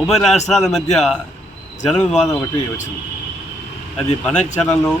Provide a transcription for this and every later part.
ఉభయ రాష్ట్రాల మధ్య జల వివాదం ఒకటి వచ్చింది. అది బనక్చరంలో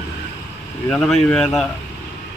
ఎనభై వేల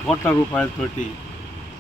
కోట్ల రూపాయలతోటి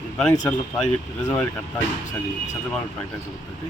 ఈ బనక్చర్ల ప్రాజెక్టు రిజర్వాయర్ కట్టాలి చెప్పేసి చంద్రబాబు తోటి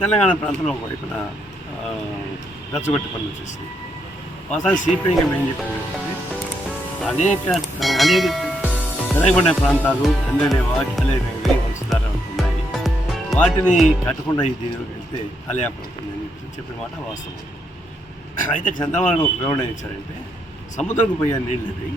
తెలంగాణ ప్రాంతంలో ఒకవైపున రచ్చగొట్టి పనులు చేసింది. వాస్తవానికి సిపిఐగా మేము చెప్పింది అనేక అనేక వెనకబడిన ప్రాంతాలు కందలేవా కలేనవి వాటిని కట్టకుండా ఈ దీనిలోకి వెళ్తే కళ్యాణం అని చెప్పిన మాట వాస్తవం. అయితే చంద్రబాబు ఒక ప్రయోజనం ఇచ్చారంటే సముద్రంకు పోయే నీళ్ళు ఇవి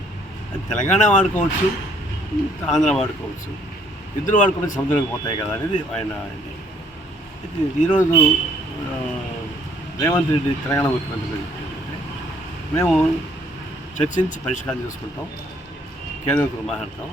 అది తెలంగాణ వాడుకోవచ్చు ఆంధ్ర వాడుకోవచ్చు. ఇద్దరు వాడుకుంటే సముద్రంకి పోతాయి కదా అనేది ఆయన అయితే ఈరోజు రేవంత్ రెడ్డి తెలంగాణ ముఖ్యమంత్రి మేము చర్చించి పరిష్కారం చేసుకుంటాం కేంద్రంతో మాట్లాడతాం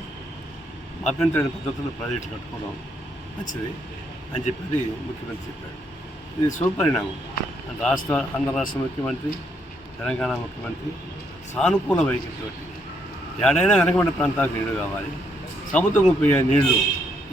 అభ్యంతరమైన పద్ధతుల్లో ప్రాజెక్టులు కట్టుకోవడం మంచిది. అని చెప్పి ముఖ్యమంత్రి చెప్పాడు ఇది సుపరిణామం. రాష్ట్ర ఆంధ్ర రాష్ట్ర ముఖ్యమంత్రి తెలంగాణ ముఖ్యమంత్రి సానుకూల వైఖరితోటి ఏడైనా వెనకబడిన ప్రాంతాలకు నీళ్ళు కావాలి సముద్రం పోయే నీళ్ళు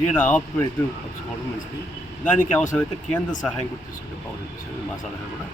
ఈడ ఆపుకుని ఎదురు పరుచుకోవడం మంచిది. దానికి అవసరమైతే కేంద్ర సహాయం కూడా తీసుకుంటే బాగుంటుంది మా సలహా కూడా.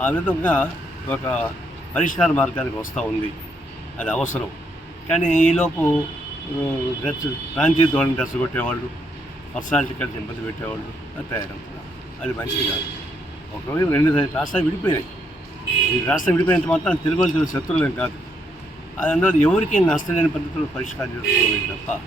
ఆ విధంగా ఒక పరిష్కార మార్గానికి వస్తూ ఉంది. అది అవసరం. కానీ ఈలోపు ఆ, ప్రాంతీయ ధోరణి కొట్టేవాళ్ళు పర్సనాలిటీ కలిసి ఇబ్బంది పెట్టేవాళ్ళు అది తయారవుతున్నారు. అది మంచిది కాదు. ఒకవేళ రెండు రాష్ట్రాలు విడిపోయినాయి. ఈ రాష్ట్రం విడిపోయినంత మాత్రం తెలుగు వాళ్ళు తెలుగు శత్రువులేం కాదు. అది అందువల్ల ఎవరికి నష్టలేని పద్ధతిలో పరిష్కారం చేసుకోవాలి తప్ప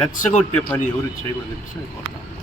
రెచ్చగొట్టే పని ఎవరు చేయకూడదు చెప్పేసి కోరుతాను